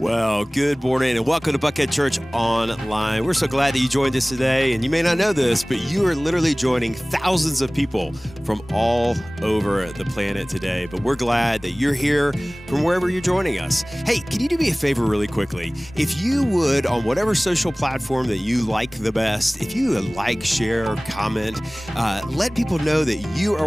Well, good morning and welcome to Buckhead Church Online. We're so glad that you joined us today. And you may not know this, but you are literally joining thousands of people from all over the planet today. But we're glad that you're here from wherever you're joining us. Hey, can you do me a favor really quickly? If you would, on whatever social platform that you like the best, if you like, share, comment, uh, let people know that you are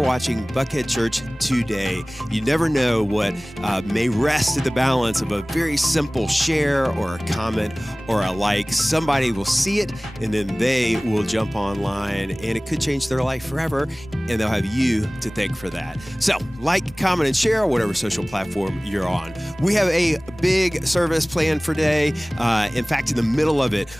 watching Buckhead Church today. You never know what uh, may rest at the balance of a very simple share or a comment or a like. Somebody will see it and then they will jump online and it could change their life forever and they'll have you to thank for that. So, like, comment, and share whatever social platform you're on. We have a big service planned for today. Uh, in fact, in the middle of it,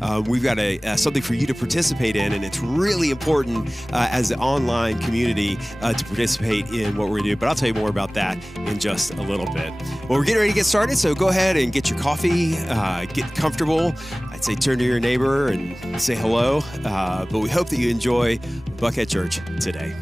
uh, we've got a, uh, something for you to participate in, and it's really important uh, as the online community uh, to participate in what we're doing. But I'll tell you more about that in just a little bit. Well, we're getting ready to get started, so go ahead and get your coffee, uh, get comfortable. I'd say turn to your neighbor and say hello. Uh, but we hope that you enjoy Buckhead Church today.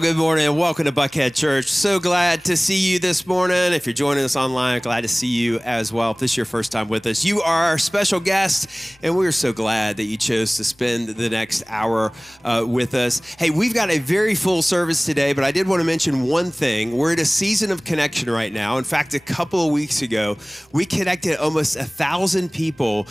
Good morning and welcome to Buckhead Church. So glad to see you this morning. If you're joining us online, glad to see you as well. If this is your first time with us, you are our special guest, and we're so glad that you chose to spend the next hour uh, with us. Hey, we've got a very full service today, but I did want to mention one thing. We're in a season of connection right now. In fact, a couple of weeks ago, we connected almost a thousand people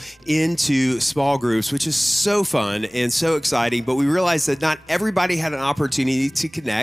into small groups, which is so fun and so exciting. But we realized that not everybody had an opportunity to connect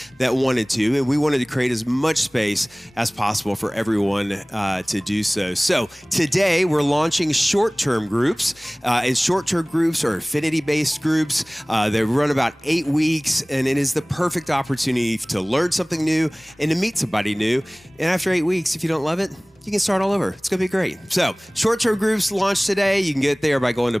that wanted to, and we wanted to create as much space as possible for everyone uh, to do so. So today we're launching short-term groups, uh, and short-term groups are affinity-based groups. Uh, they run about eight weeks, and it is the perfect opportunity to learn something new and to meet somebody new. And after eight weeks, if you don't love it, you can start all over. It's going to be great. So, short-term groups launch today. You can get there by going to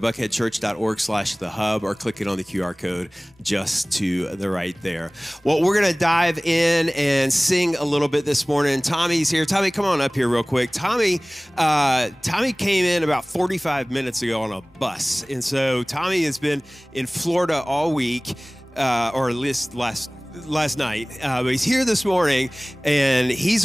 buckheadchurch.org slash the hub or clicking on the QR code just to the right there. Well, we're going to dive in and sing a little bit this morning. Tommy's here. Tommy, come on up here real quick. Tommy, uh, Tommy came in about 45 minutes ago on a bus. And so Tommy has been in Florida all week, uh, or at least last last night, uh, but he's here this morning and he's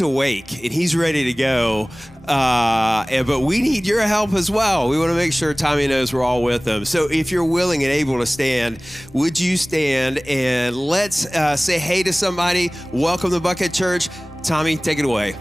awake and he's ready to go. Uh, and, but we need your help as well. We want to make sure Tommy knows we're all with him. So if you're willing and able to stand, would you stand and let's uh, say hey to somebody? Welcome to Buckhead Church. Tommy, take it away.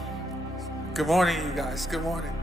Good morning, you guys. Good morning.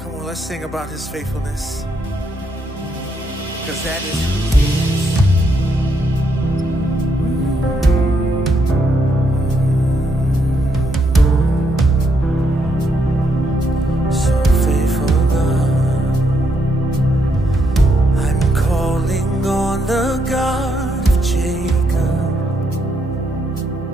Come on, let's sing about his faithfulness. Because that is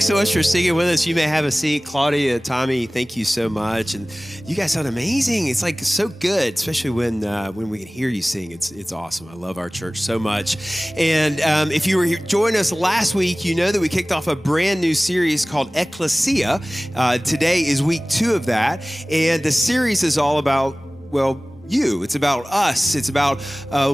Thanks so much for singing with us. You may have a seat. Claudia, Tommy, thank you so much. And you guys sound amazing. It's like so good, especially when uh, when we can hear you sing. It's it's awesome. I love our church so much. And um, if you were here, joining us last week, you know that we kicked off a brand new series called Ekklesia. Uh, today is week two of that, and the series is all about well you. It's about us. It's about uh,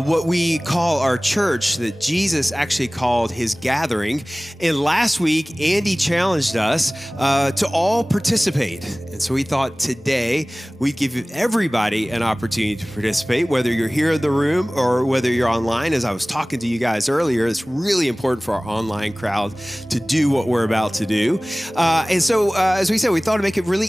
what we call our church that Jesus actually called his gathering. And last week, Andy challenged us uh, to all participate. And so we thought today we'd give everybody an opportunity to participate, whether you're here in the room or whether you're online. As I was talking to you guys earlier, it's really important for our online crowd to do what we're about to do. Uh, and so, uh, as we said, we thought to make it really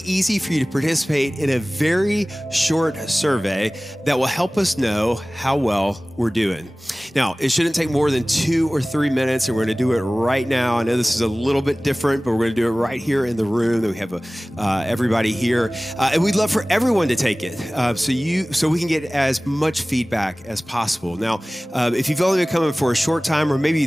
easy for you to participate in a very short survey that will help us know how well we're doing. Now, it shouldn't take more than two or three minutes, and we're going to do it right now. I know this is a little bit different, but we're going to do it right here in the room. That we have a, uh, everybody here, uh, and we'd love for everyone to take it, uh, so you so we can get as much feedback as possible. Now, um, if you've only been coming for a short time, or maybe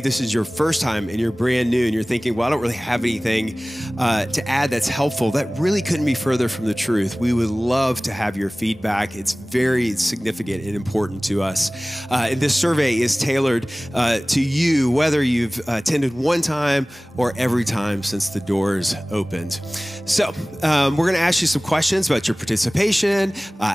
this is your first time and you're brand new, and you're thinking, "Well, I don't really have anything uh, to add that's helpful," that really couldn't be further from the truth. We would love to have your feedback. It's very significant and important to us. Uh, and this survey is tailored uh, to you, whether you've attended one time or every time since the doors opened. So, um, we're going to ask you some questions about your participation, uh,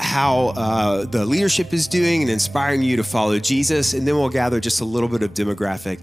how uh, the leadership is doing, and inspiring you to follow Jesus. And then we'll gather just a little bit of demographic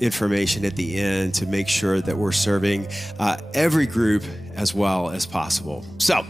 information at the end to make sure that we're serving uh, every group as well as possible. So,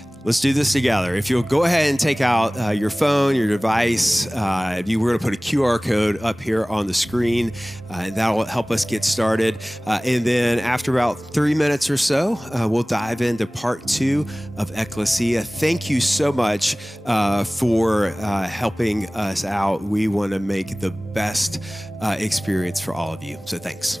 Let's do this together. If you'll go ahead and take out uh, your phone, your device, uh, you, we're going to put a QR code up here on the screen, uh, that will help us get started. Uh, and then after about three minutes or so, uh, we'll dive into part two of Ekklesia. Thank you so much uh, for helping us out. We want to make the best experience for all of you. So thanks.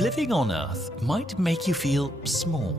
Living on Earth might make you feel small.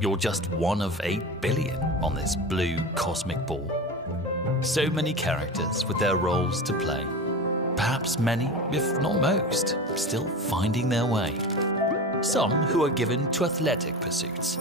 You're just one of 8 billion on this blue cosmic ball. So many characters with their roles to play. Perhaps many, if not most, still finding their way. Some who are given to athletic pursuits,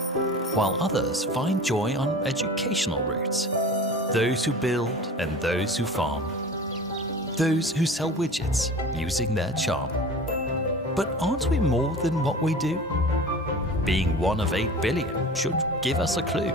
while others find joy on educational routes. Those who build and those who farm. Those who sell widgets using their charm. But aren't we more than what we do? Being one of 8 billion should give us a clue.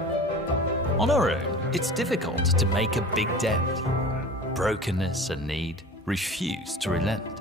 On our own, it's difficult to make a big dent. Brokenness and need refuse to relent.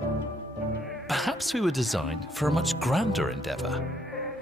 Perhaps we were designed for a much grander endeavor,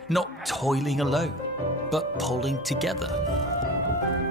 not toiling alone, but pulling together.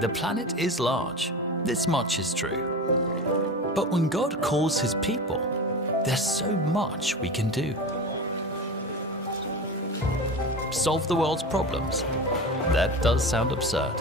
The planet is large, this much is true. But when God calls his people, there's so much we can do solve the world's problems. That does sound absurd.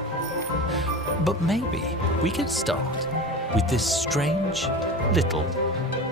But maybe we can start with this strange little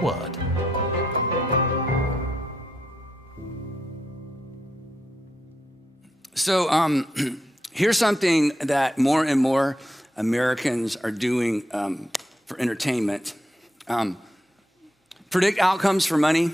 word. So um, here's something that more and more Americans are doing um, for entertainment. Um, predict outcomes for money,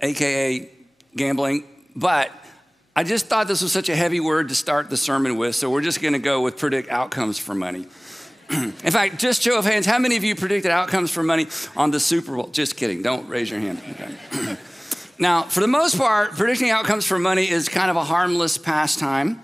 aka gambling. But I just thought this was such a heavy word to start the sermon with, so we're just going to go with predict outcomes for money. In fact, just show of hands, how many of you predicted outcomes for money on the Super Bowl? Just kidding, don't raise your hand. Okay. now, for the most part, predicting outcomes for money is kind of a harmless pastime.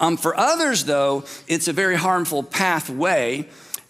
Um, for others, though, it's a very harmful pathway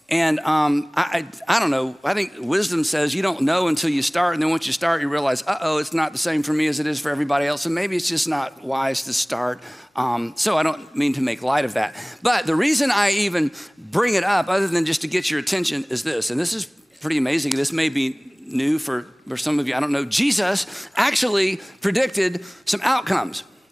and um, I, I, I, don't know. I think wisdom says you don't know until you start. And then once you start, you realize, uh oh, it's not the same for me as it is for everybody else. And maybe it's just not wise to start. Um, so I don't mean to make light of that. But the reason I even bring it up, other than just to get your attention, is this. And this is pretty amazing. This may be new for, for some of you. I don't know. Jesus actually predicted some outcomes,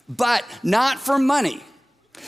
but not for money.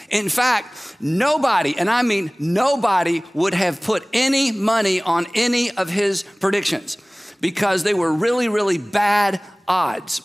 In fact, nobody, and I mean nobody, would have put any money on any of his predictions because they were really, really bad odds.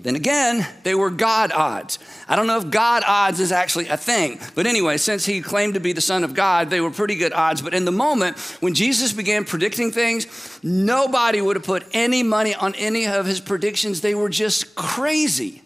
Then again, they were God odds. I don't know if God odds is actually a thing, but anyway, since he claimed to be the Son of God, they were pretty good odds. But in the moment when Jesus began predicting things, nobody would have put any money on any of his predictions. They were just crazy.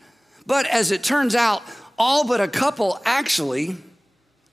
But as it turns out, all but a couple actually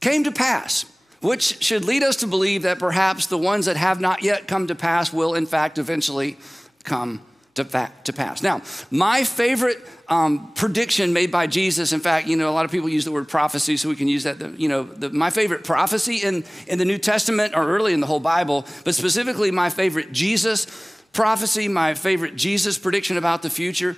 came to pass, which should lead us to believe that perhaps the ones that have not yet come to pass will, in fact, eventually come to, to pass. Now, my favorite um, prediction made by Jesus, in fact, you know, a lot of people use the word prophecy, so we can use that. You know, the, my favorite prophecy in, in the New Testament or early in the whole Bible, but specifically my favorite Jesus prophecy, my favorite Jesus prediction about the future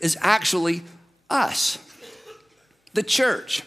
is actually us the church,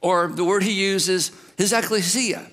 or the word he uses, his ecclesia.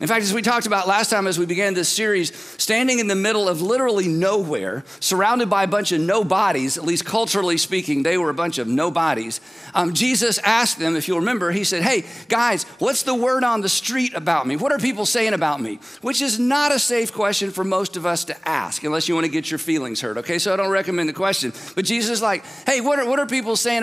In fact, as we talked about last time as we began this series, standing in the middle of literally nowhere, surrounded by a bunch of nobodies, at least culturally speaking, they were a bunch of nobodies. Um, Jesus asked them, if you'll remember, he said, Hey, guys, what's the word on the street about me? What are people saying about me? Which is not a safe question for most of us to ask, unless you want to get your feelings hurt, okay? So I don't recommend the question. But Jesus is like, Hey, what are, what are people saying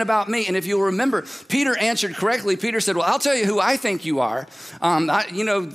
about me? And if you'll remember, Peter answered correctly. Peter said, Well, I'll tell you who I think you are. Um, I, you know,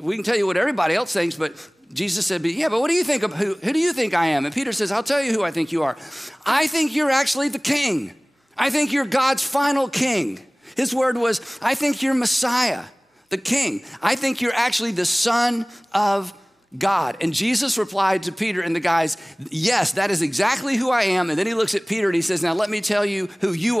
we can tell you what everybody else thinks, but Jesus said, but Yeah, but what do you think of who, who do you think I am? And Peter says, I'll tell you who I think you are. I think you're actually the king. I think you're God's final king. His word was, I think you're Messiah, the king. I think you're actually the son of God. And Jesus replied to Peter and the guys, Yes, that is exactly who I am. And then he looks at Peter and he says, Now let me tell you who you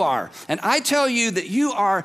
are. And I tell you that you are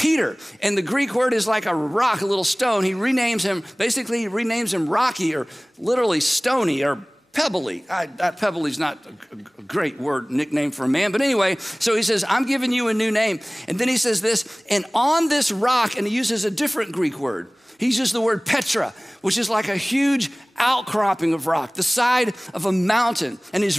Peter. And the Greek word is like a rock, a little stone. He renames him, basically, he renames him rocky or literally stony or pebbly. I, that pebbly is not a, a great word, nickname for a man. But anyway, so he says, I'm giving you a new name. And then he says this, and on this rock, and he uses a different Greek word. He uses the word Petra, which is like a huge outcropping of rock, the side of a mountain. And he's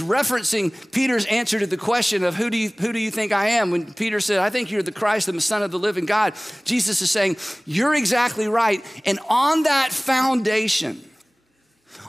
referencing Peter's answer to the question of who do you, who do you think I am? When Peter said, I think you're the Christ, and the Son of the living God, Jesus is saying, You're exactly right. And on that foundation,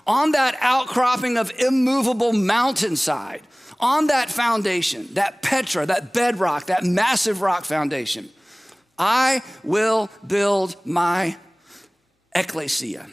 on that outcropping of immovable mountainside, on that foundation, that Petra, that bedrock, that massive rock foundation, I will build my ecclesia,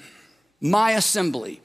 my assembly,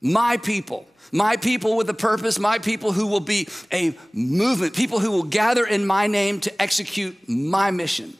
my people. My people with a purpose, my people who will be a movement, people who will gather in my name to execute my mission.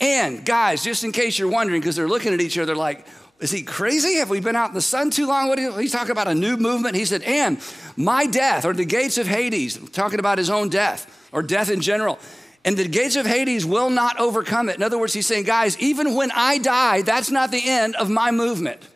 And guys, just in case you're wondering, because they're looking at each other like, is he crazy? Have we been out in the sun too long? What you, he's talking about a new movement. He said, and my death, or the gates of Hades, talking about his own death, or death in general. And the gates of Hades will not overcome it. In other words, he's saying, guys, even when I die, that's not the end of my movement.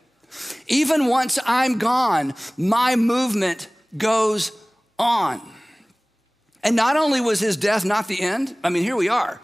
Even once I'm gone, my movement goes on. And not only was his death not the end, I mean, here we are.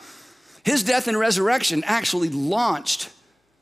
His death and resurrection actually launched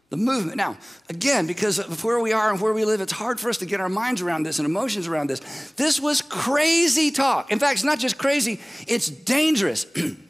the movement. Now, again, because of where we are and where we live, it's hard for us to get our minds around this and emotions around this. This was crazy talk. In fact, it's not just crazy, it's dangerous.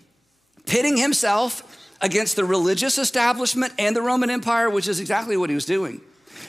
Pitting himself against the religious establishment and the Roman Empire, which is exactly what he was doing.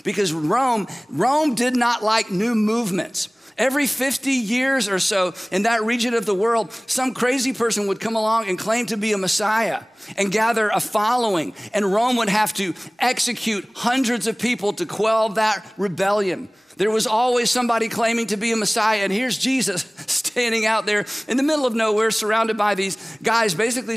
Because Rome, Rome did not like new movements. Every 50 years or so in that region of the world, some crazy person would come along and claim to be a Messiah and gather a following. And Rome would have to execute hundreds of people to quell that rebellion. There was always somebody claiming to be a Messiah. And here's Jesus standing out there in the middle of nowhere, surrounded by these guys, basically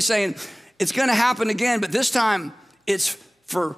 saying, It's going to happen again, but this time it's for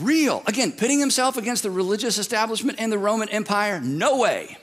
real. Again, pitting himself against the religious establishment and the Roman Empire, no way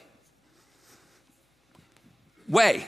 way.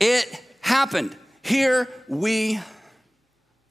It happened. Here we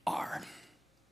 are.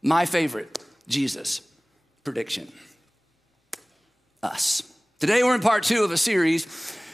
My favorite, Jesus prediction. Us. Today we're in part two of a series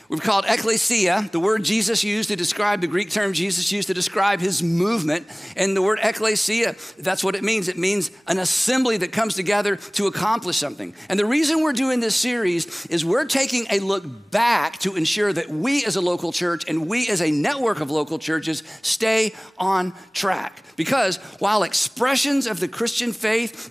We've called ecclesia, the word Jesus used to describe, the Greek term Jesus used to describe his movement. And the word ecclesia, that's what it means. It means an assembly that comes together to accomplish something. And the reason we're doing this series is we're taking a look back to ensure that we as a local church and we as a network of local churches stay on track. Because while expressions of the Christian faith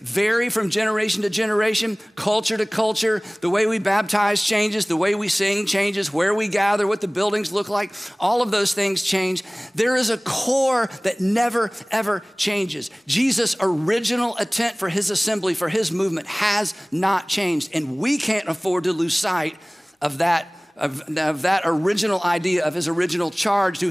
vary from generation to generation, culture to culture, the way we baptize changes, the way we sing changes, where we gather, what the buildings look like, all of those things change. There is a core that never, ever changes. Jesus' original intent for his assembly, for his movement, has not changed. And we can't afford to lose sight of that of, of, that original idea of his original charge to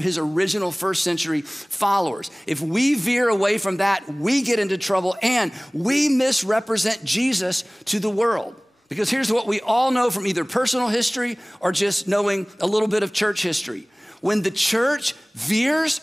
his original first century followers. If we veer away from that, we get into trouble and we misrepresent Jesus to the world. Because here's what we all know from either personal history or just knowing a little bit of church history. When the church veers,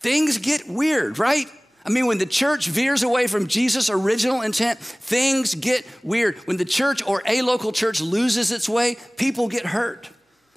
things get weird, right? I mean, when the church veers away from Jesus' original intent, things get weird. When the church or a local church loses its way, people get hurt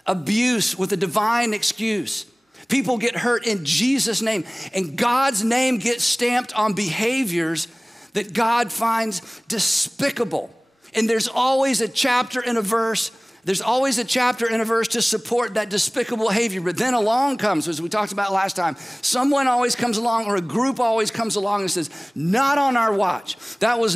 abuse with a divine excuse. People get hurt in Jesus' name, and God's name gets stamped on behaviors that God finds despicable. And there's always a chapter and a verse there's always a chapter and a verse to support that despicable behavior. But then along comes, as we talked about last time, someone always comes along or a group always comes along and says, Not on our watch. That was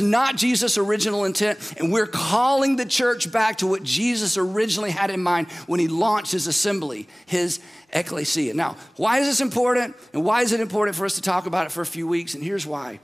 not Jesus' original intent. And we're calling the church back to what Jesus originally had in mind when he launched his assembly, his ecclesia. Now, why is this important? And why is it important for us to talk about it for a few weeks? And here's why.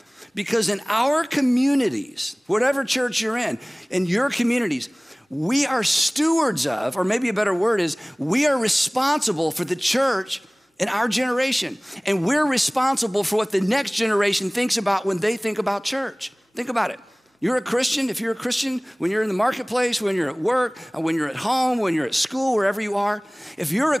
Because in our communities, whatever church you're in, in your communities, we are stewards of, or maybe a better word is, we are responsible for the church in our generation. And we're responsible for what the next generation thinks about when they think about church. Think about it. You're a Christian. If you're a Christian, when you're in the marketplace, when you're at work, uh, when you're at home, when you're at school, wherever you are, if you're a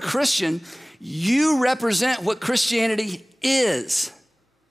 Christian, you represent what Christianity is.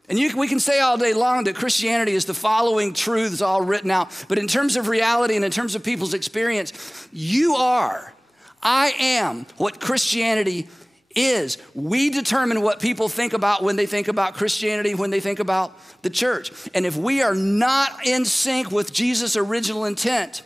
And you, we can say all day long that Christianity is the following truths all written out. But in terms of reality and in terms of people's experience, you are, I am what Christianity is. We determine what people think about when they think about Christianity, when they think about the church. And if we are not in sync with Jesus' original intent,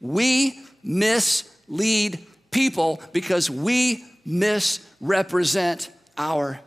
we mislead people because we misrepresent our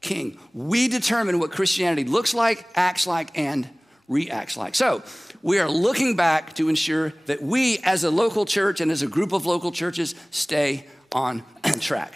king. We determine what Christianity looks like, acts like, and reacts like. So, we are looking back to ensure that we, as a local church and as a group of local churches, stay on track.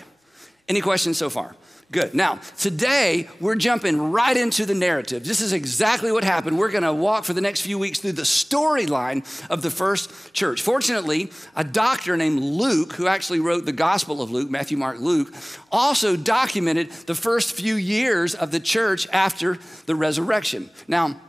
Any questions so far? Good. Now, today we're jumping right into the narrative. This is exactly what happened. We're going to walk for the next few weeks through the storyline of the first church. Fortunately, a doctor named Luke, who actually wrote the Gospel of Luke, Matthew, Mark, Luke, also documented the first few years of the church after the resurrection. Now,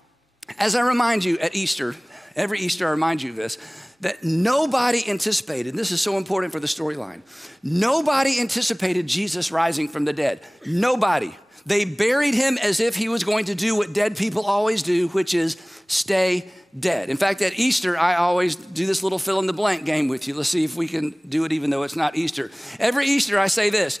as I remind you at Easter, every Easter I remind you of this, that nobody anticipated, this is so important for the storyline, nobody anticipated Jesus rising from the dead. Nobody. They buried him as if he was going to do what dead people always do, which is stay dead. In fact, at Easter, I always do this little fill in the blank game with you. Let's see if we can do it even though it's not Easter. Every Easter, I say this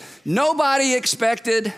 nobody expected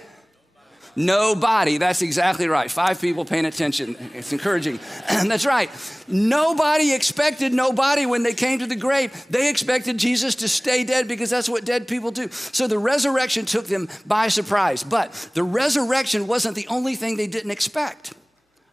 Nobody. That's exactly right. Five people paying attention. It's encouraging. That's right. Nobody expected nobody when they came to the grave. They expected Jesus to stay dead because that's what dead people do. So the resurrection took them by surprise. But the resurrection wasn't the only thing they didn't expect.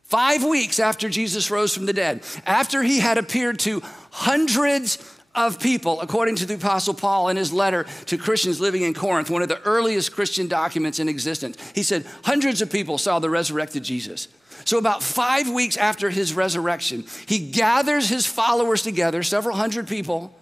Five weeks after Jesus rose from the dead, after he had appeared to hundreds of people, according to the Apostle Paul in his letter to Christians living in Corinth, one of the earliest Christian documents in existence. He said, Hundreds of people saw the resurrected Jesus. So, about five weeks after his resurrection, he gathers his followers together, several hundred people,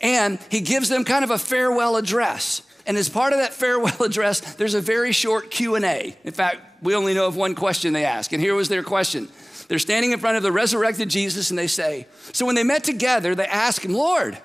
and he gives them kind of a farewell address. And as part of that farewell address, there's a very short Q&A. In fact, we only know of one question they ask. And here was their question. They're standing in front of the resurrected Jesus and they say, So when they met together, they ask him, Lord,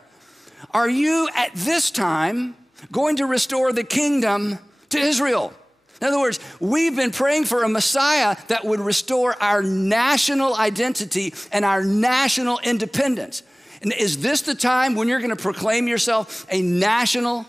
are you at this time going to restore the kingdom to Israel? In other words, we've been praying for a Messiah that would restore our national identity and our national independence. And is this the time when you're going to proclaim yourself a national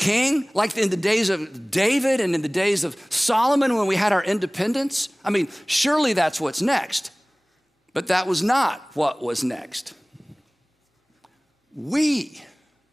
king, like in the days of David and in the days of Solomon when we had our independence? I mean, surely that's what's next. But that was not what was next. We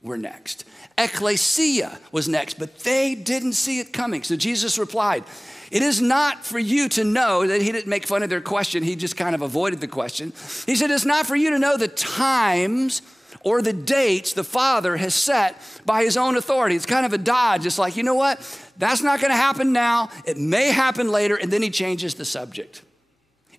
were next. Ekklesia was next, but they didn't see it coming. So Jesus replied, It is not for you to know that he didn't make fun of their question, he just kind of avoided the question. He said, It's not for you to know the times or the dates the Father has set by his own authority. It's kind of a dodge. It's like, you know what? That's not going to happen now. It may happen later. And then he changes the subject.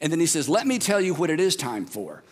And then he says, Let me tell you what it is time for.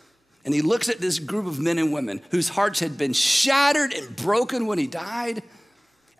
And he looks at this group of men and women whose hearts had been shattered and broken when he died.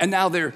And now they're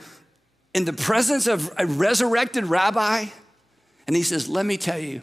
in the presence of a resurrected rabbi. And he says, Let me tell you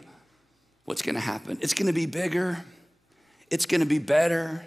what's going to happen. It's going to be bigger, it's going to be better.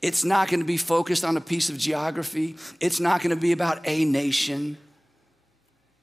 It's not going to be focused on a piece of geography, it's not going to be about a nation.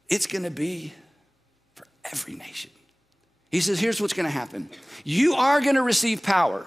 It's going to be for every nation. He says, Here's what's going to happen you are going to receive power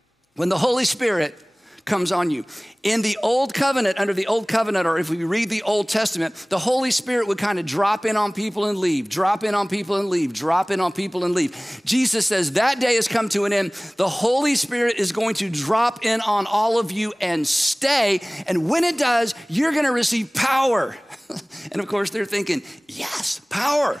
when the Holy Spirit comes on you. In the Old Covenant, under the Old Covenant, or if we read the Old Testament, the Holy Spirit would kind of drop in on people and leave, drop in on people and leave, drop in on people and leave. Jesus says that day has come to an end. The Holy Spirit is going to drop in on all of you and stay. And when it does, you're going to receive power. and of course, they're thinking, yes, power.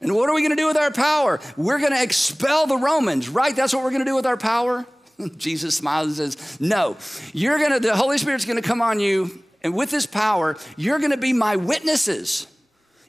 And what are we going to do with our power? We're going to expel the Romans, right? That's what we're going to do with our power. Jesus smiles and says, No, you're gonna, the Holy Spirit's gonna come on you, and with this power, you're gonna be my witnesses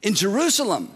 in Jerusalem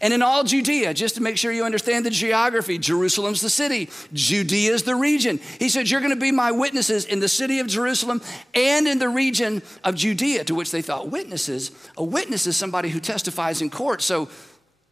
and in all Judea, just to make sure you understand the geography. Jerusalem's the city, Judea is the region. He said, You're gonna be my witnesses in the city of Jerusalem and in the region of Judea, to which they thought, Witnesses? A witness is somebody who testifies in court. So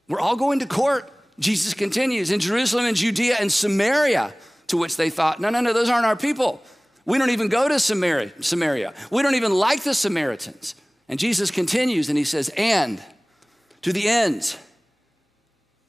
we're all going to court. Jesus continues in Jerusalem and Judea and Samaria to which they thought, no, no, no, those aren't our people. We don't even go to Samaria. Samaria. We don't even like the Samaritans. And Jesus continues and he says, and to the ends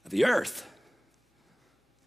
of the earth.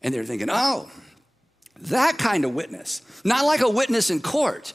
And they're thinking, oh, that kind of witness, not like a witness in court,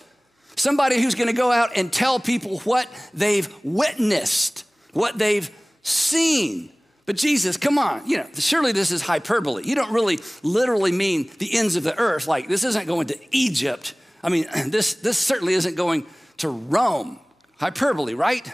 somebody who's to go out and tell people what they've witnessed, what they've seen, but Jesus, come on, you know, surely this is hyperbole. You don't really literally mean the ends of the earth. Like this isn't going to Egypt. I mean, this, this certainly isn't going to Rome. Hyperbole, right?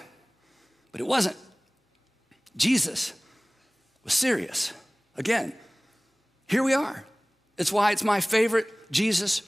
But it wasn't. Jesus was serious. Again, here we are. It's why it's my favorite Jesus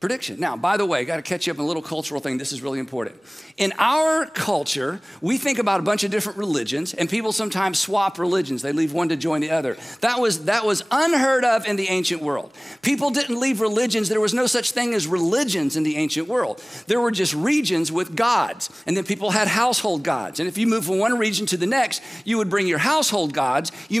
prediction. Now, by the way, got to catch you up on a little cultural thing. This is really important. In our culture, we think about a bunch of different religions, and people sometimes swap religions. They leave one to join the other. That was that was unheard of in the ancient world. People didn't leave religions. There was no such thing as religions in the ancient world. There were just regions with gods, and then people had household gods. And if you move from one region to the next, you would bring your household gods. You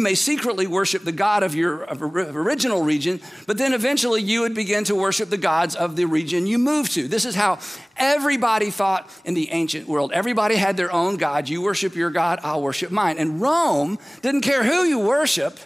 may secretly worship the god of your original region, but then eventually you would begin to worship the gods of of the region you moved to. This is how everybody thought in the ancient world. Everybody had their own God. You worship your God, I'll worship mine. And Rome didn't care who you worship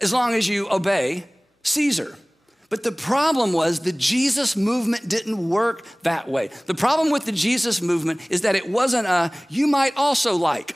as long as you obey Caesar. But the problem was the Jesus movement didn't work that way. The problem with the Jesus movement is that it wasn't a you might also like.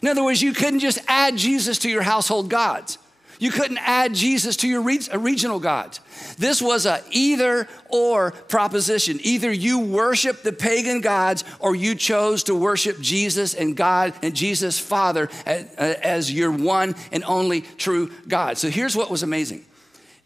In other words, you couldn't just add Jesus to your household gods. You couldn't add Jesus to your uh, regional gods. This was a either or proposition. Either you worship the pagan gods or you chose to worship Jesus and God and Jesus Father as your one and only true God. So here's what was amazing.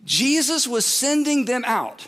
Jesus was sending them out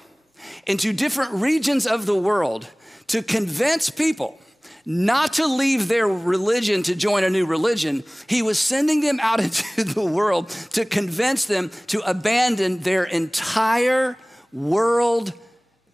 into different regions of the world to convince people not to leave their religion to join a new religion. He was sending them out into the world to convince them to abandon their entire world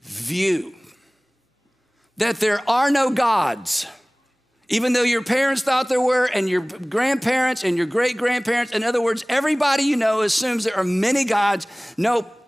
view. That there are no gods. Even though your parents thought there were, and your grandparents and your great grandparents, in other words, everybody you know assumes there are many gods. Nope,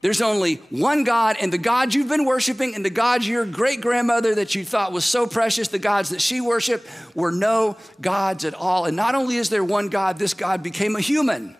there's only one God, and the God you've been worshiping and the God your great grandmother that you thought was so precious, the gods that she worshiped, were no gods at all. And not only is there one God, this God became a human.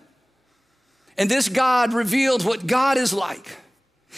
And this God revealed what God is like.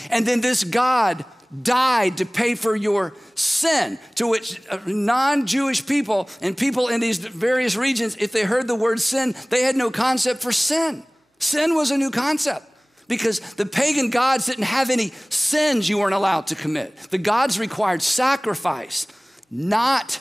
And then this God died to pay for your sin, to which uh, non Jewish people and people in these various regions, if they heard the word sin, they had no concept for sin. Sin was a new concept because the pagan gods didn't have any sins you weren't allowed to commit. The gods required sacrifice, not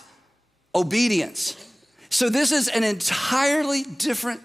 obedience. So, this is an entirely different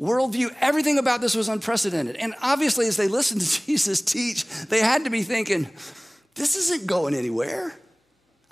worldview. Everything about this was unprecedented. And obviously, as they listened to Jesus teach, they had to be thinking, this isn't going anywhere.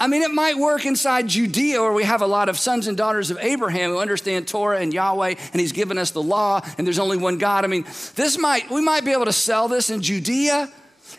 I mean, it might work inside Judea where we have a lot of sons and daughters of Abraham who understand Torah and Yahweh, and he's given us the law, and there's only one God. I mean, this might, we might be able to sell this in Judea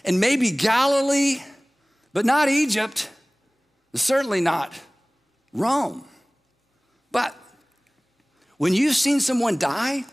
and maybe Galilee, but not Egypt, certainly not Rome. But when you've seen someone die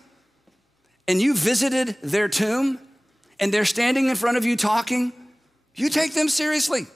and you visited their tomb and they're standing in front of you talking, you take them seriously.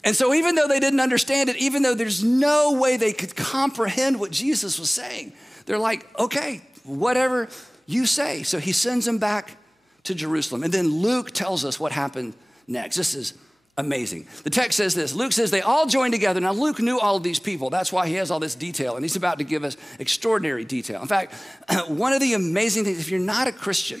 And so, even though they didn't understand it, even though there's no way they could comprehend what Jesus was saying, they're like, okay, whatever you say. So, he sends them back to Jerusalem. And then Luke tells us what happened next. This is amazing. The text says this Luke says they all joined together. Now, Luke knew all of these people. That's why he has all this detail, and he's about to give us extraordinary detail. In fact, one of the amazing things, if you're not a Christian,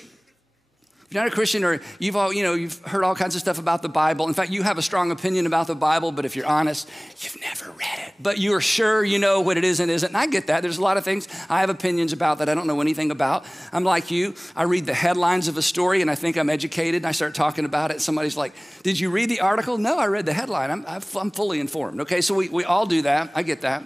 if you're not a Christian or you've all, you know, you've heard all kinds of stuff about the Bible. In fact, you have a strong opinion about the Bible, but if you're honest, you've never read it. But you are sure you know what it is and isn't. And I get that. There's a lot of things I have opinions about that I don't know anything about. I'm like you. I read the headlines of a story and I think I'm educated and I start talking about it. Somebody's like, Did you read the article? No, I read the headline. I'm, I'm fully informed. Okay, so we, we all do that. I get that.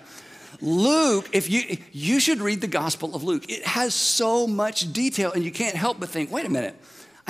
Luke, if you you should read the Gospel of Luke. It has so much detail, and you can't help but think, wait a minute.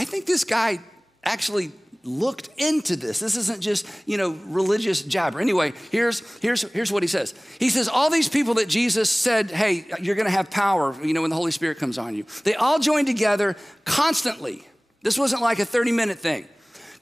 I think this guy actually looked into this. This isn't just, you know, religious jabber. Anyway, here's, here's, here's what he says. He says, all these people that Jesus said, hey, you're gonna have power, you know, when the Holy Spirit comes on you, they all joined together constantly. This wasn't like a 30 minute thing.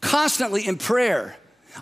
Constantly in prayer,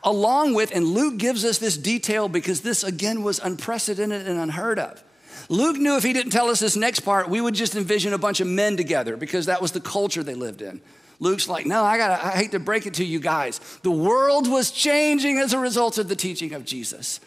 along with, and Luke gives us this detail because this again was unprecedented and unheard of. Luke knew if he didn't tell us this next part, we would just envision a bunch of men together because that was the culture they lived in. Luke's like, no, I gotta, I hate to break it to you guys. The world was changing as a result of the teaching of Jesus.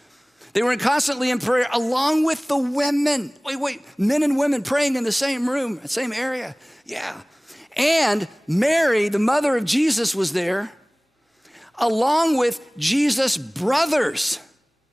They were constantly in prayer along with the women. Wait, wait, men and women praying in the same room, same area. Yeah. And Mary, the mother of Jesus, was there along with Jesus' brothers.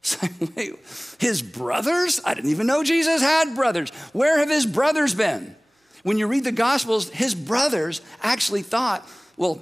his brothers? I didn't even know Jesus had brothers. Where have his brothers been? When you read the Gospels, his brothers actually thought, well,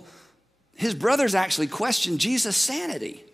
his brothers actually questioned Jesus' sanity.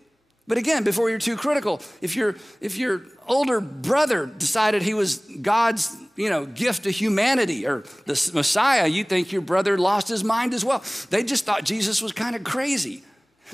But again, before you're too critical, if your if your older brother decided he was God's you know gift to humanity or the Messiah, you think your brother lost his mind as well. They just thought Jesus was kind of crazy.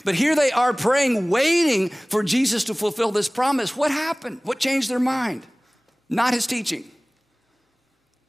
But here they are praying, waiting for Jesus to fulfill this promise. What happened? What changed their mind? Not his teaching,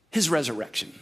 his resurrection.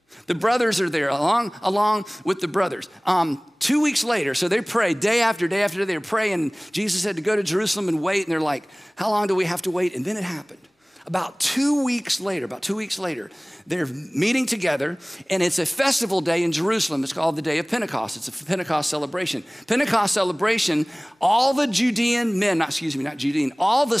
The brothers are there along, along with the brothers. Um, two weeks later, so they pray day after day after day. They're praying. Jesus had to go to Jerusalem and wait. And they're like, How long do we have to wait? And then it happened. About two weeks later, about two weeks later, they're meeting together, and it's a festival day in Jerusalem. It's called the Day of Pentecost. It's a Pentecost celebration. Pentecost celebration, all the Judean men, not, excuse me, not Judean, all the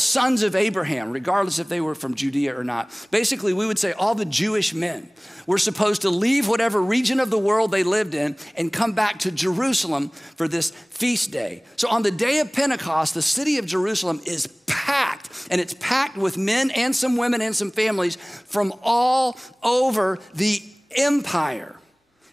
sons of Abraham, regardless if they were from Judea or not, basically, we would say all the Jewish men were supposed to leave whatever region of the world they lived in and come back to Jerusalem for this feast day. So on the day of Pentecost, the city of Jerusalem is packed, and it's packed with men and some women and some families from all over the empire.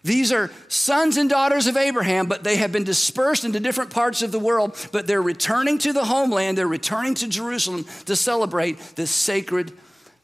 These are sons and daughters of Abraham, but they have been dispersed into different parts of the world, but they're returning to the homeland, they're returning to Jerusalem to celebrate this sacred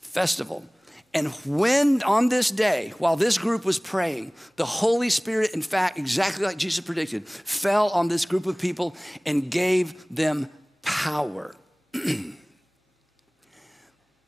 festival. And when on this day, while this group was praying, the Holy Spirit, in fact, exactly like Jesus predicted, fell on this group of people and gave them power.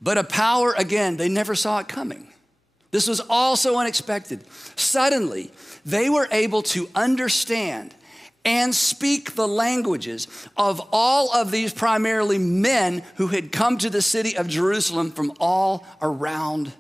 but a power, again, they never saw it coming. This was also unexpected. Suddenly, they were able to understand and speak the languages of all of these primarily men who had come to the city of Jerusalem from all around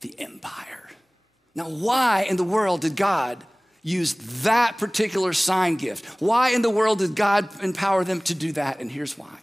the empire. Now, why in the world did God use that particular sign gift? Why in the world did God empower them to do that? And here's why.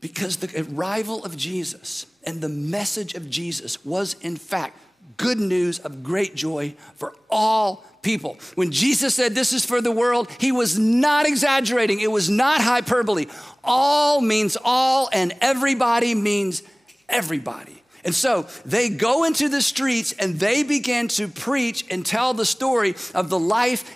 Because the arrival of Jesus and the message of Jesus was, in fact, good news of great joy for all people. When Jesus said this is for the world, he was not exaggerating, it was not hyperbole. All means all, and everybody means everybody. And so they go into the streets and they begin to preach and tell the story of the life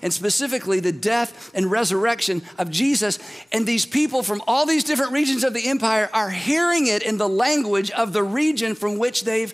and specifically the death and resurrection of Jesus. And these people from all these different regions of the empire are hearing it in the language of the region from which they've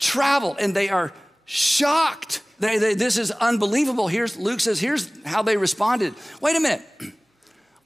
traveled. And they are shocked. They, they, this is unbelievable. Here's Luke says, here's how they responded. Wait a minute.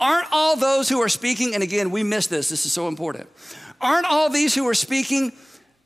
Aren't all those who are speaking, and again, we miss this, this is so important. Aren't all these who are speaking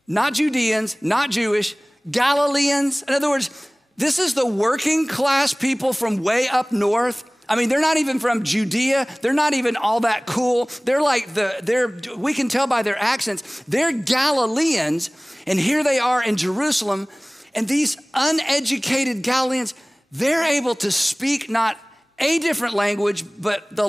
not Judeans, not Jewish, Galileans. In other words, this is the working class people from way up north. I mean, they're not even from Judea. They're not even all that cool. They're like the, they're, we can tell by their accents, they're Galileans. And here they are in Jerusalem. And these uneducated Galileans, they're able to speak not a different language, but the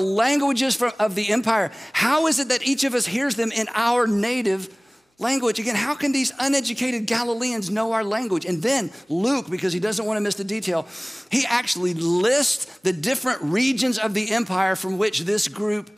languages of the empire. How is it that each of us hears them in our native language. Again, how can these uneducated Galileans know our language? And then Luke, because he doesn't want to miss the detail, he actually lists the different regions of the empire from which this group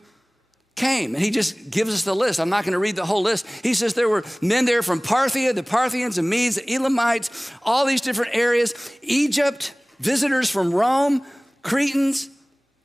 came. And he just gives us the list. I'm not going to read the whole list. He says there were men there from Parthia, the Parthians, the Medes, the Elamites, all these different areas, Egypt, visitors from Rome, Cretans,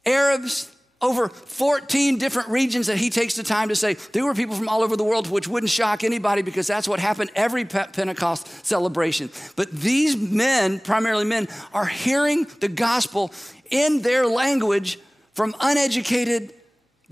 Arabs, over 14 different regions that he takes the time to say there were people from all over the world, which wouldn't shock anybody because that's what happened every Pentecost celebration. But these men, primarily men, are hearing the gospel in their language from uneducated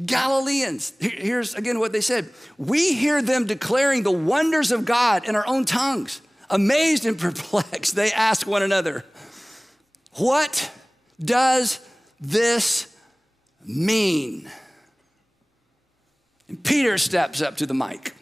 Galileans. Here's again what they said We hear them declaring the wonders of God in our own tongues. Amazed and perplexed, they ask one another, What does this mean? And Peter steps up to the mic.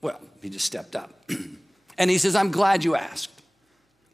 Well, he just stepped up. and he says, I'm glad you asked.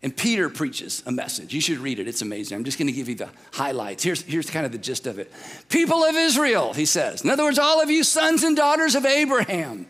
And Peter preaches a message. You should read it, it's amazing. I'm just gonna give you the highlights. Here's, here's kind of the gist of it. People of Israel, he says. In other words, all of you sons and daughters of Abraham.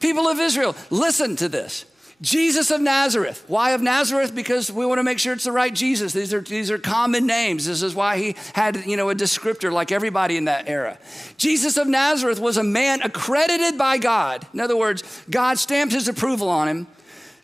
People of Israel, listen to this. Jesus of Nazareth. Why of Nazareth? Because we want to make sure it's the right Jesus. These are, these are common names. This is why he had, you know, a descriptor like everybody in that era. Jesus of Nazareth was a man accredited by God. In other words, God stamped his approval on him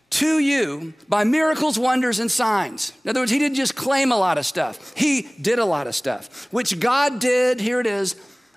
to you by miracles, wonders, and signs. In other words, he didn't just claim a lot of stuff, he did a lot of stuff, which God did, here it is,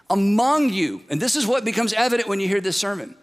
among you. And this is what becomes evident when you hear this sermon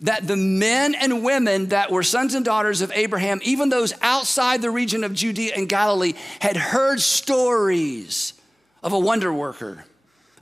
that the men and women that were sons and daughters of Abraham, even those outside the region of Judea and Galilee, had heard stories of a wonder worker,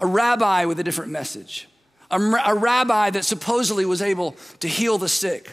a rabbi with a different message, a, rabbi that supposedly was able to heal the sick,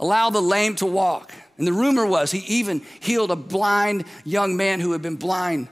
allow the lame to walk. And the rumor was he even healed a blind young man who had been blind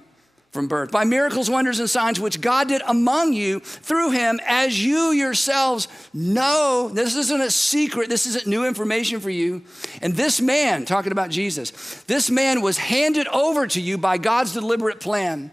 from birth, by miracles, wonders, and signs which God did among you through him, as you yourselves know. This isn't a secret, this isn't new information for you. And this man, talking about Jesus, this man was handed over to you by God's deliberate plan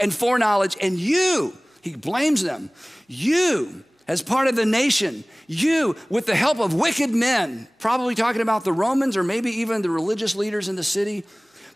and foreknowledge, and you, he blames them, you, as part of the nation, you, with the help of wicked men, probably talking about the Romans or maybe even the religious leaders in the city,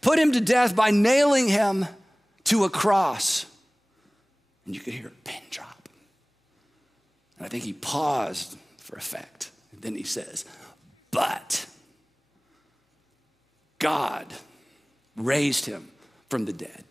put him to death by nailing him to a cross. And you could hear a pin drop. And I think he paused for effect. And then he says, But God raised him from the dead,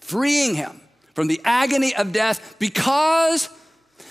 freeing him from the agony of death because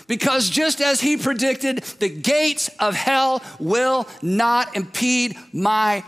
because just as he predicted, the gates of hell will not impede my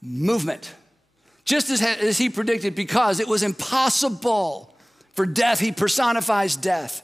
movement just as, as he predicted, because it was impossible for death. He personifies death,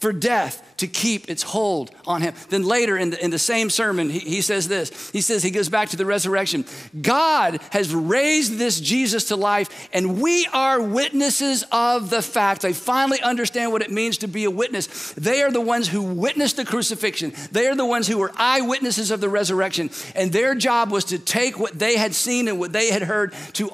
for death to keep its hold on him. Then later in the, in the same sermon, he, he says this He says, he goes back to the resurrection. God has raised this Jesus to life, and we are witnesses of the fact. They finally understand what it means to be a witness. They are the ones who witnessed the crucifixion, they are the ones who were eyewitnesses of the resurrection, and their job was to take what they had seen and what they had heard to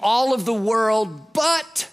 all of the world, but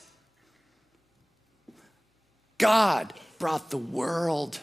God brought the world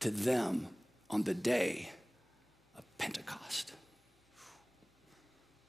to them on the day of Pentecost.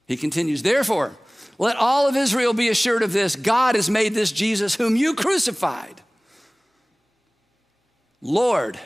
He continues, therefore, let all of Israel be assured of this God has made this Jesus, whom you crucified, Lord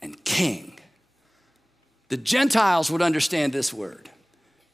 and King. The Gentiles would understand this word.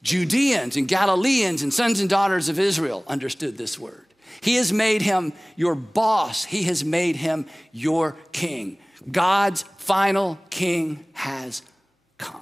Judeans and Galileans and sons and daughters of Israel understood this word. He has made him your boss, he has made him your king. God's final king has come.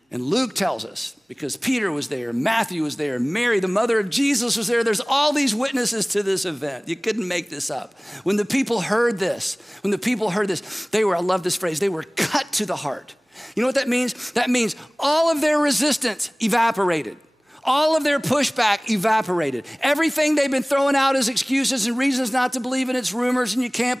And Luke tells us, because Peter was there, Matthew was there, Mary, the mother of Jesus, was there. There's all these witnesses to this event. You couldn't make this up. When the people heard this, when the people heard this, they were, I love this phrase, they were cut to the heart. You know what that means? That means all of their resistance evaporated. All of their pushback evaporated. Everything they've been throwing out as excuses and reasons not to believe in its rumors and you can't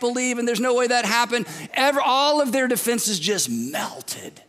believe and there's no way that happened. Ever, all of their defenses just melted.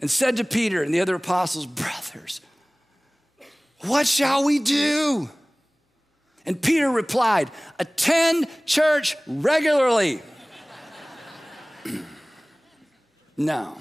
And said to Peter and the other apostles, Brothers, what shall we do? And Peter replied, Attend church regularly. no,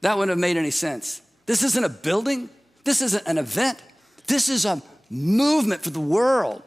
that wouldn't have made any sense. This isn't a building, this isn't an event, this is a movement for the world.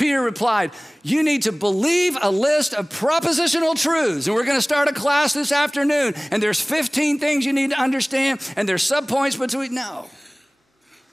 Peter replied, You need to believe a list of propositional truths. And we're going to start a class this afternoon. And there's 15 things you need to understand, and there's subpoints between. No.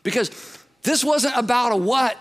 Because this wasn't about a what,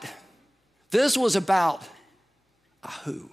this was about a who.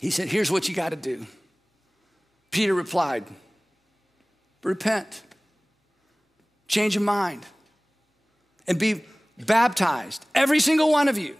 He said, Here's what you got to do. Peter replied, Repent change your mind, and be baptized, every single one of you,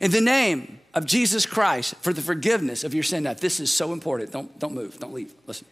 in the name of Jesus Christ for the forgiveness of your sin. Now, this is so important. Don't, don't move, don't leave. Listen.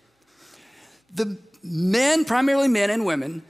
The men, primarily men and women,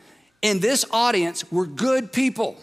in this audience were good people.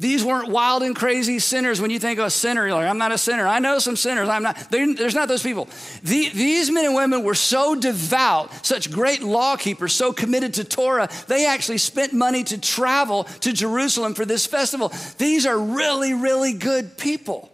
These weren't wild and crazy sinners. When you think of a sinner, you're like, I'm not a sinner. I know some sinners. I'm not. There's not those people. The, these men and women were so devout, such great law keepers, so committed to Torah, they actually spent money to travel to Jerusalem for this festival. These are really, really good people.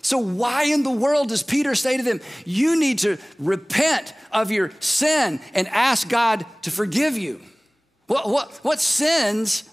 So, why in the world does Peter say to them, You need to repent of your sin and ask God to forgive you? What, what, what sins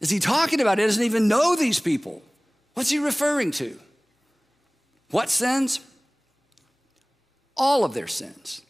is he talking about? He doesn't even know these people. What's he referring to? What sins? All of their sins.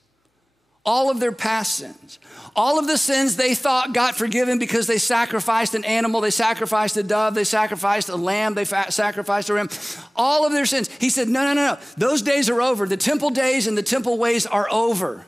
all of their past sins, all of the sins they thought got forgiven because they sacrificed an animal, they sacrificed a dove, they sacrificed a lamb, they fa- sacrificed a ram, all of their sins. He said, No, no, no, no. Those days are over. The temple days and the temple ways are over.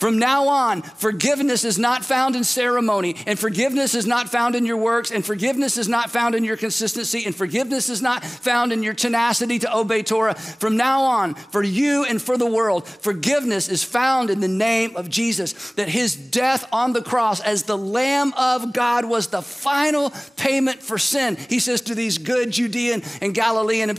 From now on, forgiveness is not found in ceremony, and forgiveness is not found in your works, and forgiveness is not found in your consistency, and forgiveness is not found in your tenacity to obey Torah. From now on, for you and for the world, forgiveness is found in the name of Jesus. That his death on the cross as the Lamb of God was the final payment for sin. He says to these good Judean and Galilean and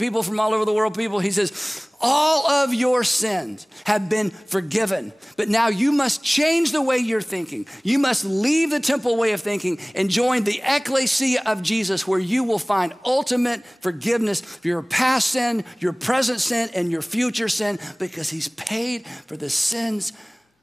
people from all over the world, people, he says, all of your sins have been forgiven. But now you must change the way you're thinking. You must leave the temple way of thinking and join the ekklesia of Jesus, where you will find ultimate forgiveness for your past sin, your present sin, and your future sin, because He's paid for the sins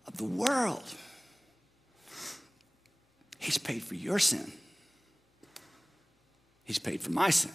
of the world. He's paid for your sin, He's paid for my sin.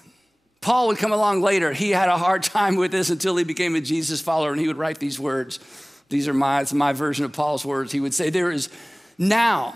Paul would come along later. He had a hard time with this until he became a Jesus follower, and he would write these words. These are my, my version of Paul's words. He would say, There is now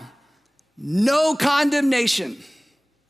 no condemnation.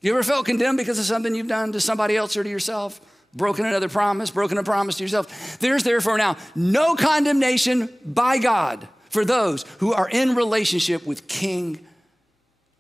You ever felt condemned because of something you've done to somebody else or to yourself? Broken another promise, broken a promise to yourself. There's therefore now no condemnation by God for those who are in relationship with King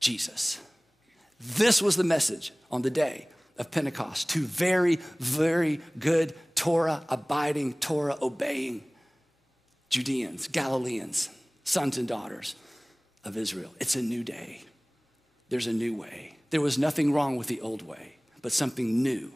Jesus. This was the message on the day of Pentecost to very, very good Torah abiding, Torah obeying Judeans, Galileans, sons and daughters of Israel. It's a new day. There's a new way. There was nothing wrong with the old way, but something new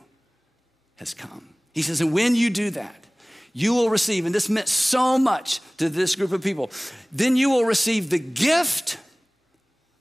has come. He says, and when you do that, you will receive, and this meant so much to this group of people, then you will receive the gift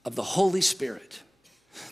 of the Holy Spirit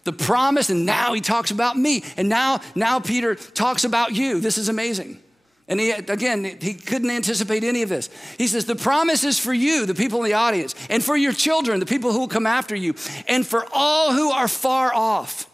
the promise and now he talks about me. And now now peter talks about you. This is amazing. And he again he couldn't anticipate any of this. He says the promise is for you the people in the audience and for your children the people who will come after you and for all who are far off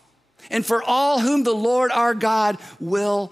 and for all whom the lord our god will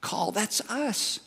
call. That's us.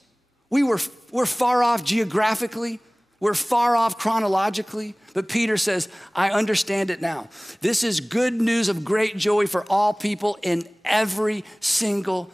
We were we're far off geographically. We're far off chronologically, but Peter says, I understand it now. This is good news of great joy for all people in every single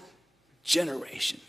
generation.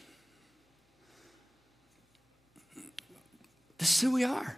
This is who we are.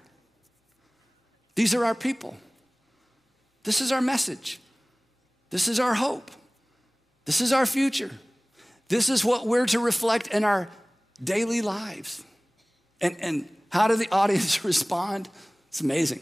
These are our people. This is our message. This is our hope. This is our future. This is what we're to reflect in our daily lives. And, and how did the audience respond? It's amazing.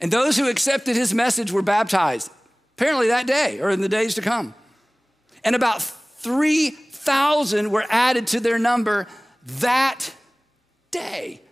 And those who accepted his message were baptized, apparently that day or in the days to come. And about 3,000 were added to their number that day.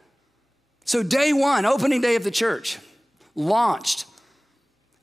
So, day one, opening day of the church, launched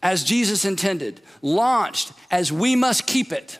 as Jesus intended, launched as we must keep it,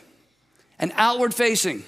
an outward facing,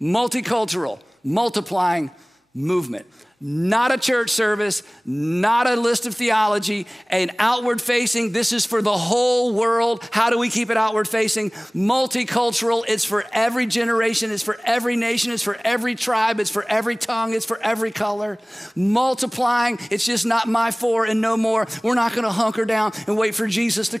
multicultural, multiplying movement not a church service, not a list of theology, an outward facing. This is for the whole world. How do we keep it outward facing? Multicultural. It's for every generation, it's for every nation, it's for every tribe, it's for every tongue, it's for every color. Multiplying. It's just not my four and no more. We're not going to hunker down and wait for Jesus to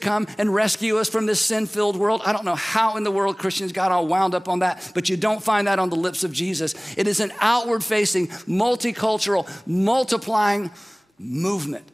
come and rescue us from this sin filled world. I don't know how in the world Christians got all wound up on that, but you don't find that on the lips of Jesus. It is an outward facing, multicultural multiplying movement.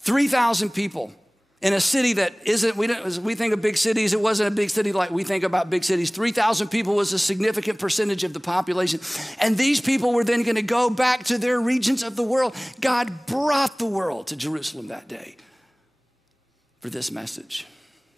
3,000 people in a city that isn't, we, don't, we think of big cities, it wasn't a big city like we think about big cities. 3,000 people was a significant percentage of the population. And these people were then going to go back to their regions of the world. God brought the world to Jerusalem that day for this message.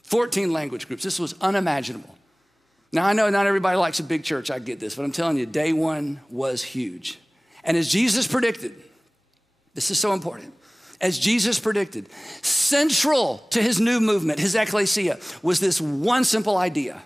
14 language groups. This was unimaginable. Now, I know not everybody likes a big church, I get this, but I'm telling you, day one was huge. And as Jesus predicted, this is so important. As Jesus predicted, central to his new movement, his ekklesia, was this one simple idea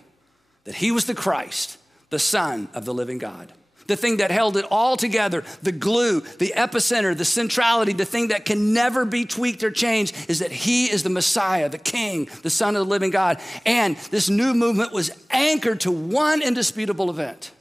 that he was the Christ, the Son of the living God. The thing that held it all together, the glue, the epicenter, the centrality, the thing that can never be tweaked or changed is that he is the Messiah, the King, the Son of the living God. And this new movement was anchored to one indisputable event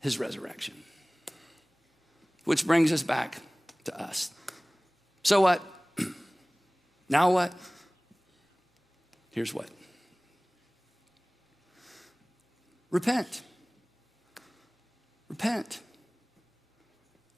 his resurrection. Which brings us back to us. So what? Now what? Here's what repent. Repent.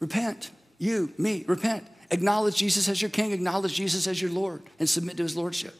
Repent. You, me, repent. Acknowledge Jesus as your king, acknowledge Jesus as your Lord, and submit to his lordship.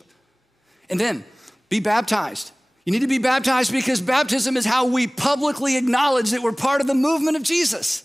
And then be baptized. You need to be baptized because baptism is how we publicly acknowledge that we're part of the movement of Jesus.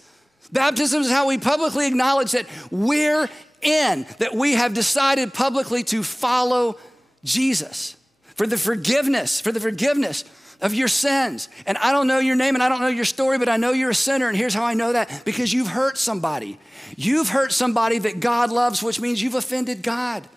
Baptism is how we publicly acknowledge that we're in, that we have decided publicly to follow Jesus for the forgiveness, for the forgiveness of your sins. And I don't know your name and I don't know your story, but I know you're a sinner. And here's how I know that because you've hurt somebody. You've hurt somebody that God loves, which means you've offended God.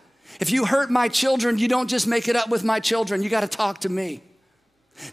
If you hurt my children, you don't just make it up with my children, you got to talk to me.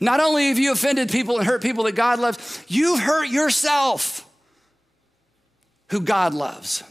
Not only have you offended people and hurt people that God loves, you've hurt yourself who God loves.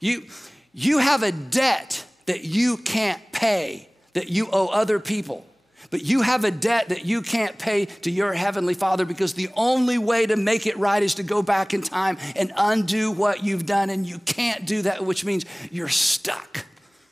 You, you have a debt that you can't pay that you owe other people. But you have a debt that you can't pay to your Heavenly Father because the only way to make it right is to go back in time and undo what you've done. And you can't do that, which means you're stuck.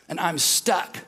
And I'm stuck.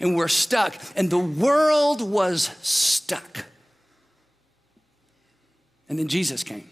And we're stuck. And the world was stuck. And then Jesus came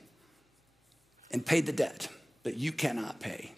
and paid the debt that you cannot pay.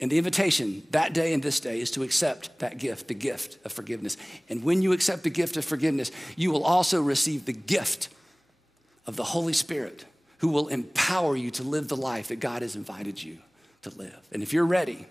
And the invitation that day and this day is to accept that gift, the gift of forgiveness. And when you accept the gift of forgiveness, you will also receive the gift of the Holy Spirit who will empower you to live the life that God has invited you to live. And if you're ready,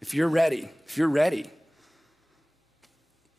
if you're ready, if you're ready,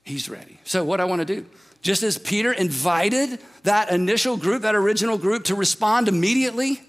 He's ready. So, what I want to do, just as Peter invited that initial group, that original group, to respond immediately,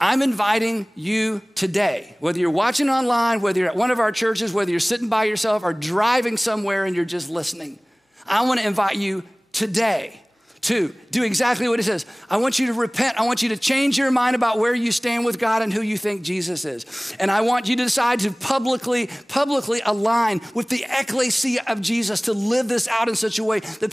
I'm inviting you today, whether you're watching online, whether you're at one of our churches, whether you're sitting by yourself or driving somewhere and you're just listening, I want to invite you today to do exactly what it says. I want you to repent. I want you to change your mind about where you stand with God and who you think Jesus is. And I want you to decide to publicly, publicly align with the ekklesia of Jesus to live this out in such a way that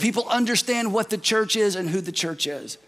people understand what the church is and who the church is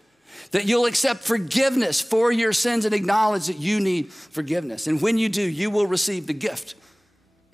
that you'll accept forgiveness for your sins and acknowledge that you need forgiveness. And when you do, you will receive the gift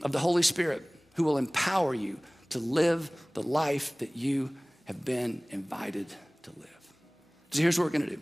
of the Holy Spirit who will empower you to live the life that you have been invited to live. So here's what we're gonna do.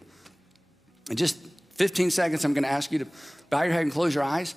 In just 15 seconds, I'm gonna ask you to bow your head and close your eyes,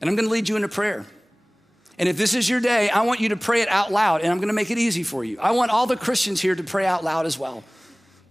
and I'm gonna lead you into prayer. And if this is your day, I want you to pray it out loud, and I'm gonna make it easy for you. I want all the Christians here to pray out loud as well.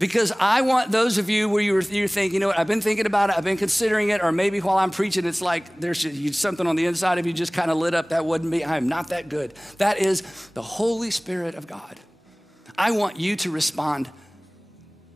Because I want those of you where you you think, you know what, I've been thinking about it, I've been considering it, or maybe while I'm preaching, it's like there's something on the inside of you just kind of lit up. That wouldn't be, I am not that good. That is the Holy Spirit of God. I want you to respond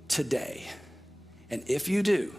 today. And if you do,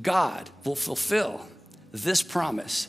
God will fulfill this promise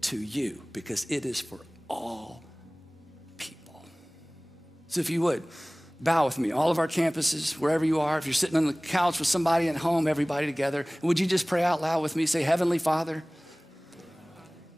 to you because it is for all people. So if you would, bow with me, all of our campuses, wherever you are. If you're sitting on the couch with somebody at home, everybody together, would you just pray out loud with me? Say, Heavenly Father,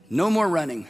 no more running,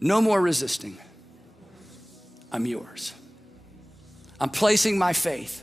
no more resisting. I'm yours. I'm placing my faith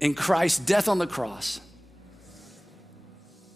in Christ's death on the cross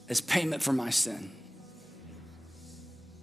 as payment for my sin.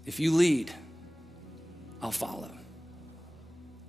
If you lead, I'll follow.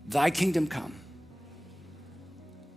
Thy kingdom come,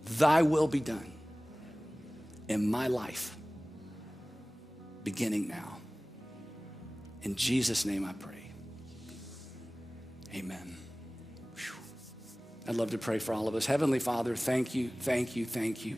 thy will be done in my life, beginning now. In Jesus' name I pray. Amen. Whew. I'd love to pray for all of us. Heavenly Father, thank you, thank you, thank you,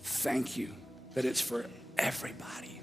thank you that it's for everybody.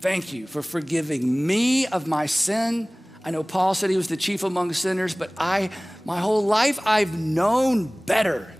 Thank you for forgiving me of my sin I know Paul said he was the chief among sinners, but I, my whole life, I've known better.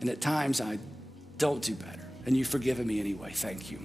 And at times I don't do better. And you've forgiven me anyway. Thank you.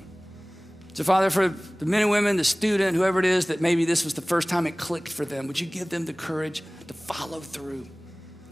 So, Father, for the men and women, the student, whoever it is that maybe this was the first time it clicked for them, would you give them the courage to follow through?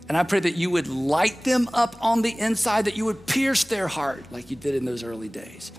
And I pray that you would light them up on the inside, that you would pierce their heart like you did in those early days.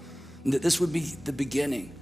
And that this would be the beginning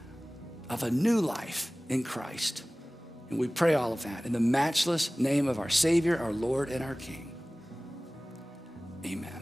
of a new life in Christ. And we pray all of that in the matchless name of our Savior, our Lord, and our King. Amen.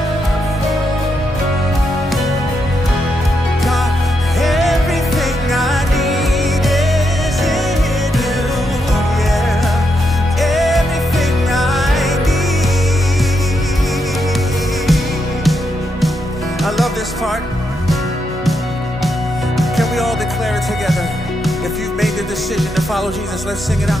Let's sing it out.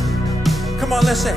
Come on, let's say,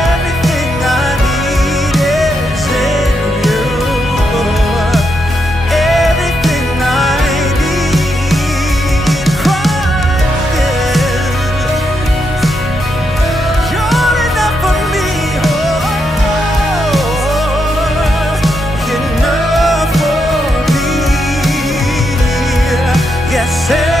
say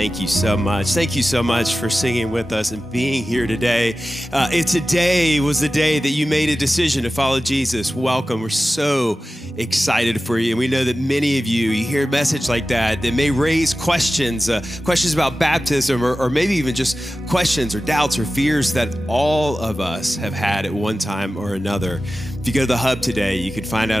thank you so much. Thank you so much for singing with us and being here today. Uh, it, today was the day that you made a decision to follow Jesus. Welcome. We're so excited for you. And we know that many of you, you hear a message like that that may raise questions, uh, questions about baptism, or, or maybe even just questions or doubts or fears that all of us have had at one time or another. If you go to the hub today, you can find out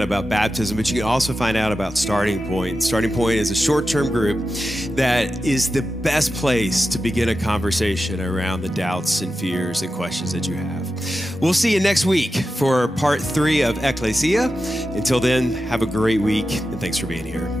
about baptism, but you can also find out about Starting Point. Starting Point is a short term group that is the best place to begin a conversation around the doubts and fears and questions that you have. We'll see you next week for part three of Ekklesia. Until then, have a great week and thanks for being here.